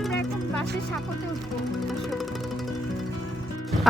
আমরা এখন বাসে সাঁকোতে উঠবো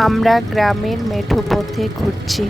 আমরা গ্রামের মেঠো পথে ঘুরছি।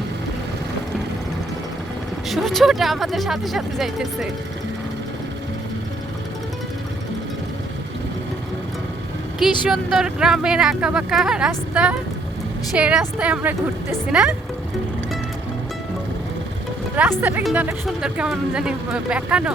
সূর্যটা আমাদের সাথে সাথে যাইতেছে। কি সুন্দর গ্রামের আঁকা বাঁকা রাস্তা সেই রাস্তায় আমরা ঘুরতেছি না? রাস্তাটা কিন্তু অনেক সুন্দর কেমন জানি বেঁকানো।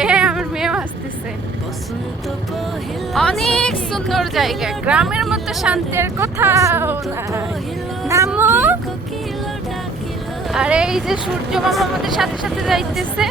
এ আমার মেয়েও আসতেছে। অনেক সুন্দর জায়গা। গ্রামের মতো শান্তির কোথাও। নামো আর এই যে সূর্য মামা আমাদের সাথে সাথে যাইতেছে।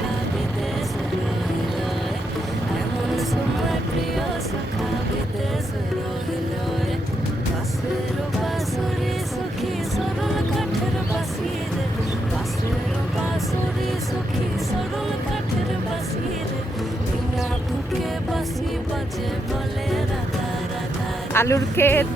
আলুর ক্ষেত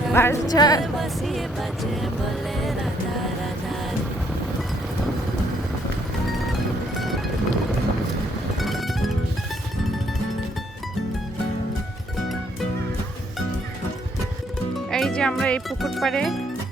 এই যে আমরা এই পুকুর পাড়ে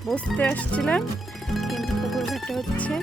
বসতে আসছিলাম, কিন্তু পুকুর ঘাটে হচ্ছে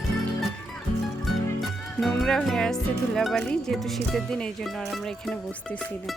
নোংরা হয়ে আসছে ধুলাবালি, যেহেতু শীতের দিন, এই জন্য আর আমরা এখানে বসতেছি না।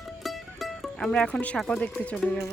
আমরা এখন সাঁকো দেখতে চলে যাব।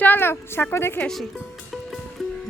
চলো সাঁকো দেখে আসি।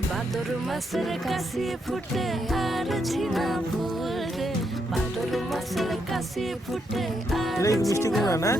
বাদর মাসের কাশি ফুটে আর ঝিনা ফুল রে। বাদর মাসের কাশি ফুটে আর এই মিষ্টি কুমড়া না?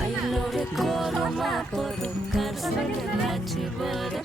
আইলো রে। করমা পরকার সনে নাচিব রে।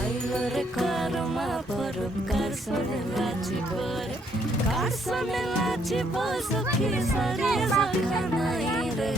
আইলো রে করমা পরকার সনে নাচিব রে। কার সনে নাচিব সখী সরে সখানাই রে।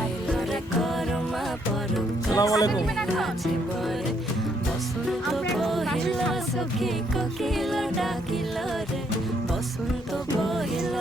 আইলো রে করমা পরকার সালাম আলাইকুম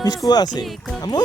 মিষ্কু আছে। আমু?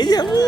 এই যে আমু।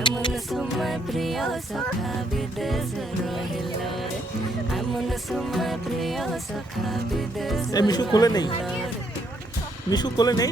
এমন সময় প্রিয় সখা বিদেশ রহিল রে এমন সময় প্রিয় সখা বিদেশ এই মিশু কোলে নেই। মিশু কোলে নেই।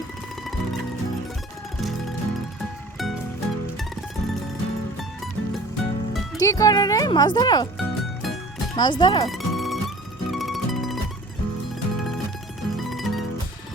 কি করো রে? মাছ ধরো? মাছ ধরো?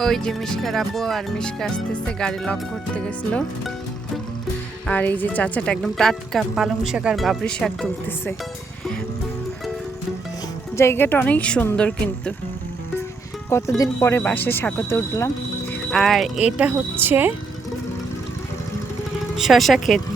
ওই যে মিশকার আব্বু আর মিশকা আসতেছে, গাড়ি লক করতে গেছিল। আর এই যে চাচাটা একদম টাটকা পালং শাক আর বাবরি শাক তুলতেছে। জায়গাটা অনেক সুন্দর কিন্তু। কতদিন পরে বাসে শাকতে উঠলাম। আর এটা হচ্ছে শশা ক্ষেত।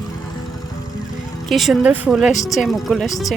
কি সুন্দর ফুল আসছে, মুকুল আসছে।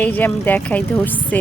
এই যে আমি দেখাই, ধরছে।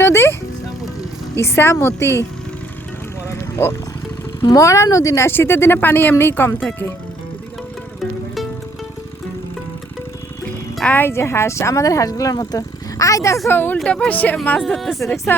নদী? ইসামতি। মরা নদী না, শীতের দিনে পানি এমনি কম থাকে। আই যে হাঁস, আমাদের হাঁসগুলোর মতো। আই দেখো, উল্টো পাশে মাছ ধরতেছে, দেখছ?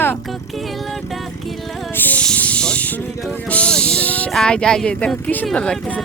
আই আই দেখো কি সুন্দর লাগতেছে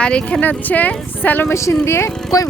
আর এখানে হচ্ছে স্যালো মেশিন দিয়ে কই,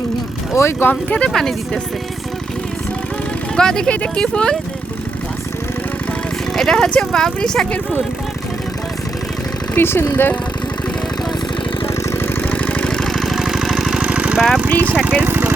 ওই গম খেতে পানি দিতেছে। ক, দেখি এটা কি ফুল? এটা হচ্ছে বাবরি শাকের ফুল। কি সুন্দর। বাবরি শাকের ফুল।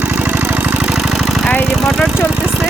আর মোটর চলতেছে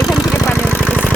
এখান থেকে পানি উঠতেছে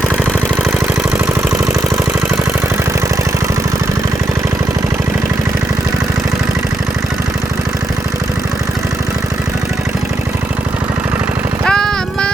আম্মা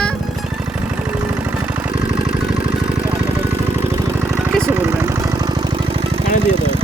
কিছু বলবেন এনে দিয়ে দাও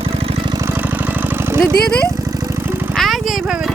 দিয়ে দে। আয় যে এইভাবে।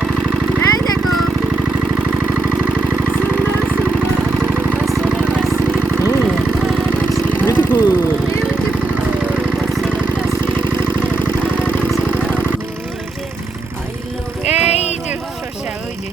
এই যে শশা ওই যে।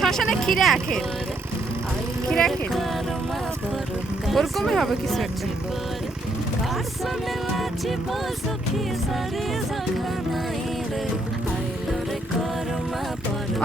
শশা না খিরা খেত খিরা খেত ওরকমই হবে কিছু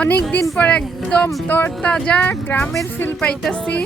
অনেক দিন পর একদম তরতাজা গ্রামের ফিল পাইতাছি।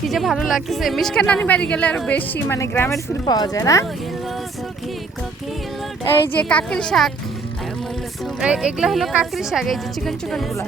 কি যে ভালো লাগতেছে। মিশকার নানি বাড়ি গেলে আরও বেশি মানে গ্রামের ফিল পাওয়া যায় না? এই যে কাকের শাক। এগুলা হলো কাকরি শাক, এই যে চিকন চিকনগুলা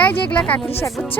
এই যে এগুলা কাকরি শাক বুঝছ?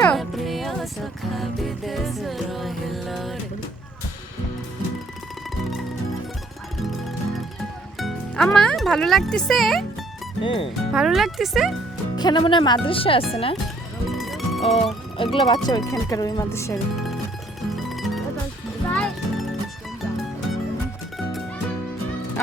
আমা ভালো লাগতেছে? ভালো লাগতেছে? এখানে মনে হয় মাদ্রাসা আছে না? ও ওগুলো বাচ্চা ওইখানকার ওই মাদ্রাসার।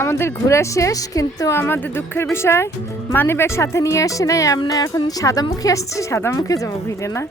আমাদের ঘোরা শেষ কিন্তু আমাদের দুঃখের বিষয় মানি ব্যাগ সাথে নিয়ে আসি নাই, আমরা এখন সাদামুখী আসছি সাদা মুখে যাব ভিড়ে না।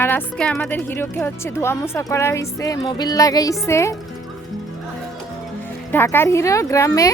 আর আজকে আমাদের হিরোকে হচ্ছে ধোয়া মোছা করা হয়েছে মোবিল লাগাইছে। ঢাকার হিরো গ্রামে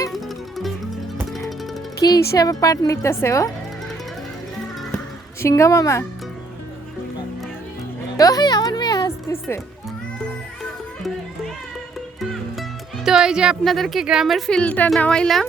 কি হিসেবে পাঠ নিতেছে ও? সিংহ মামা? ওই আমার মেয়ে হাসতেছে। তো এই যে আপনাদেরকে গ্রামের ফিলটা নেওয়াইলাম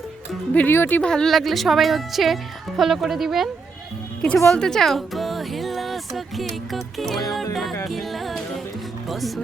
ভিডিওটি ভালো লাগলে সবাই হচ্ছে ফলো করে দিবেন। কিছু বলতে চাও?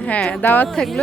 হ্যাঁ দাওয়াত থাকল।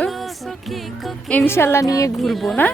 ইনশাল্লাহ নিয়ে ঘুরবো, না?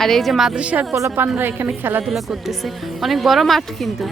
আর এই যে মাদ্রাসার পোলাপানরা এখানে খেলাধুলা করতেছে। অনেক বড় মাঠ কিন্তু।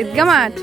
ঈদগা মাঠ?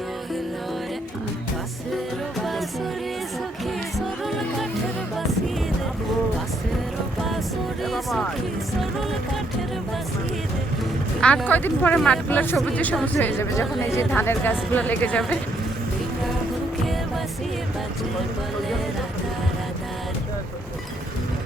আর কয়দিন পরে মাঠগুলো সবুজে সবুজ হয়ে যাবে যখন এই যে ধানের গাছগুলো লেগে যাবে।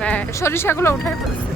হ্যাঁ সরিষাগুলো উঠায় ফেলছে।